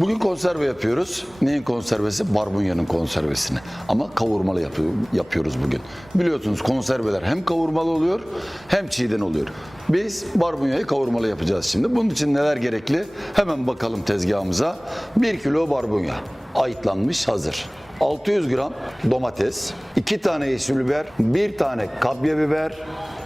Bugün konserve yapıyoruz. Neyin konservesi? Barbunyanın konservesini. Ama kavurmalı yapıyor, yapıyoruz bugün. Biliyorsunuz konserveler hem kavurmalı oluyor hem çiğden oluyor. Biz barbunyayı kavurmalı yapacağız şimdi. Bunun için neler gerekli? Hemen bakalım tezgahımıza. 1 kilo barbunya. Ayıtlanmış hazır. 600 gram domates, 2 tane yeşil biber, 1 tane kapya biber,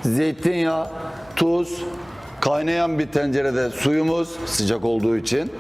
zeytinyağı, tuz, Kaynayan bir tencerede suyumuz sıcak olduğu için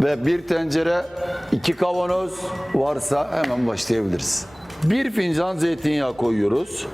ve bir tencere iki kavanoz varsa hemen başlayabiliriz. Bir fincan zeytinyağı koyuyoruz.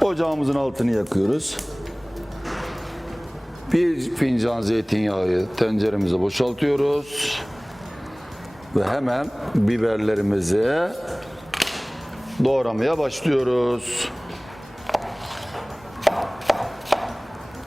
Ocağımızın altını yakıyoruz. Bir fincan zeytinyağı tenceremize boşaltıyoruz. Ve hemen biberlerimizi doğramaya başlıyoruz.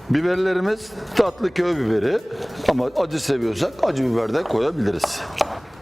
Biberlerimiz tatlı köy biberi ama acı seviyorsak acı biber de koyabiliriz.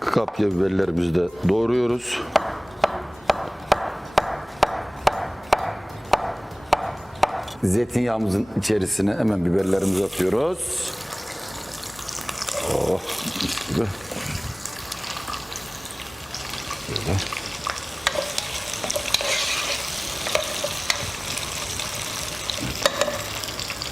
Kapya biberlerimizi de doğruyoruz. Zeytinyağımızın içerisine hemen biberlerimizi atıyoruz. Oh, mis gibi. Böyle.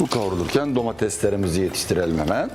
Bu kavrulurken domateslerimizi yetiştirelim hemen.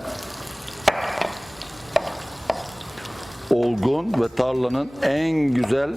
Olgun ve tarlanın en güzel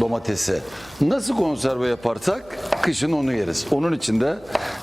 domatesi. Nasıl konserve yaparsak kışın onu yeriz. Onun için de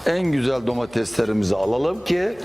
en güzel domateslerimizi alalım ki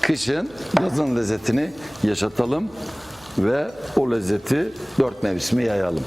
kışın yazın lezzetini yaşatalım ve o lezzeti dört mevsime yayalım.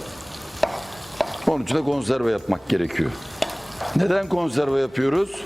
Onun için de konserve yapmak gerekiyor. Neden konserve yapıyoruz?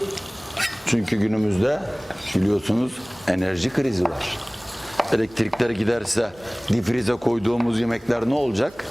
Çünkü günümüzde biliyorsunuz enerji krizi var. Elektrikler giderse difrize koyduğumuz yemekler ne olacak?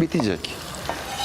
Bitecek.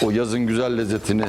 O yazın güzel lezzetini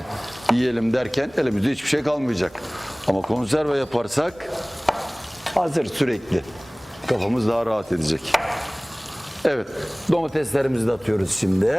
yiyelim derken elimizde hiçbir şey kalmayacak. Ama konserve yaparsak hazır sürekli. Kafamız daha rahat edecek. Evet, domateslerimizi de atıyoruz şimdi.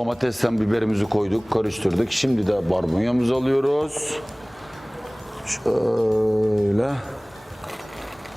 Domatesten biberimizi koyduk, karıştırdık. Şimdi de barbunyamızı alıyoruz. Şöyle.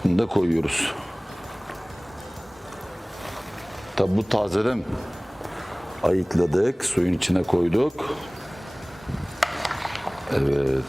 Bunu da koyuyoruz. Tabi bu tazeden ayıkladık, suyun içine koyduk. Evet.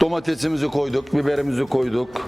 Domatesimizi koyduk, biberimizi koyduk.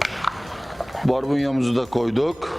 Barbunyamızı da koyduk.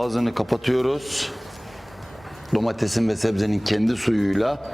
Ağzını kapatıyoruz. Domatesin ve sebzenin kendi suyuyla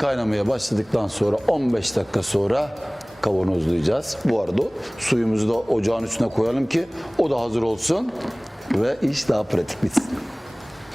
kaynamaya başladıktan sonra 15 dakika sonra kavanozlayacağız. Bu arada suyumuzu da ocağın üstüne koyalım ki o da hazır olsun ve iş daha pratik bitsin.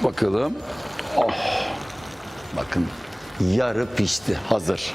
Bakalım. Oh. Bakın yarı pişti. Hazır.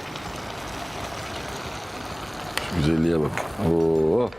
Şu güzelliğe bak. Oo.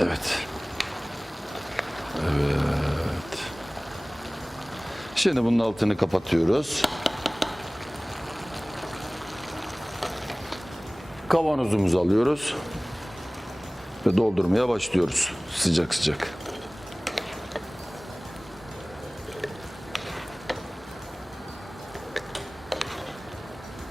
Evet. Evet. Şimdi bunun altını kapatıyoruz. Kavanozumuzu alıyoruz ve doldurmaya başlıyoruz sıcak sıcak.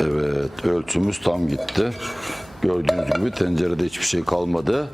Evet, ölçümüz tam gitti. Gördüğünüz gibi tencerede hiçbir şey kalmadı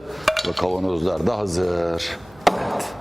ve kavanozlar da hazır. Evet.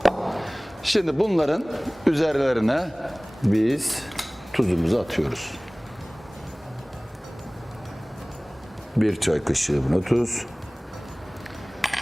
Şimdi bunların üzerlerine biz tuzumuzu atıyoruz. Bir çay kaşığı buna tuz.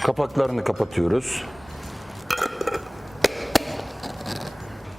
Kapaklarını kapatıyoruz.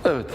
Evet.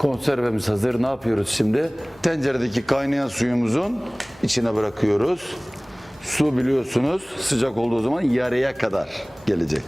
Konservemiz hazır. Ne yapıyoruz şimdi? Tenceredeki kaynayan suyumuzun içine bırakıyoruz. Su biliyorsunuz sıcak olduğu zaman yarıya kadar gelecek.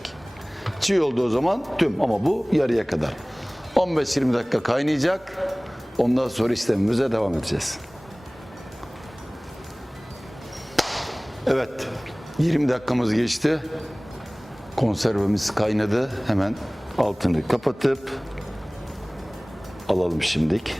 Çiğ olduğu zaman tüm ama bu yarıya kadar. 15-20 dakika kaynayacak. Ondan sonra işlemimize devam edeceğiz. Evet. 20 dakikamız geçti. Konservemiz kaynadı. Hemen altını kapatıp alalım şimdilik.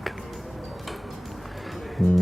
Bakın.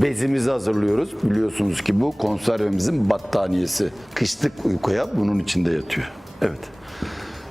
bezimizi hazırlıyoruz. Biliyorsunuz ki bu konservemizin battaniyesi. Kışlık uykuya bunun içinde yatıyor. Evet.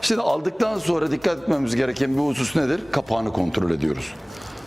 Şimdi aldıktan sonra dikkat etmemiz gereken bir husus nedir? Kapağını kontrol ediyoruz.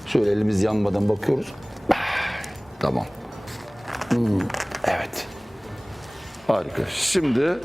Şöyle elimiz yanmadan bakıyoruz. Tamam. Hmm, evet. Harika. Şimdi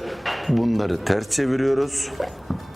bunları ters çeviriyoruz.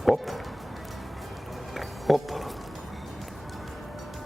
Hop.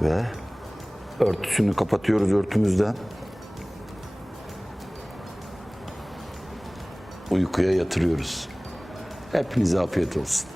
Ve örtüsünü kapatıyoruz örtümüzden. Uykuya yatırıyoruz. Hepinize afiyet olsun.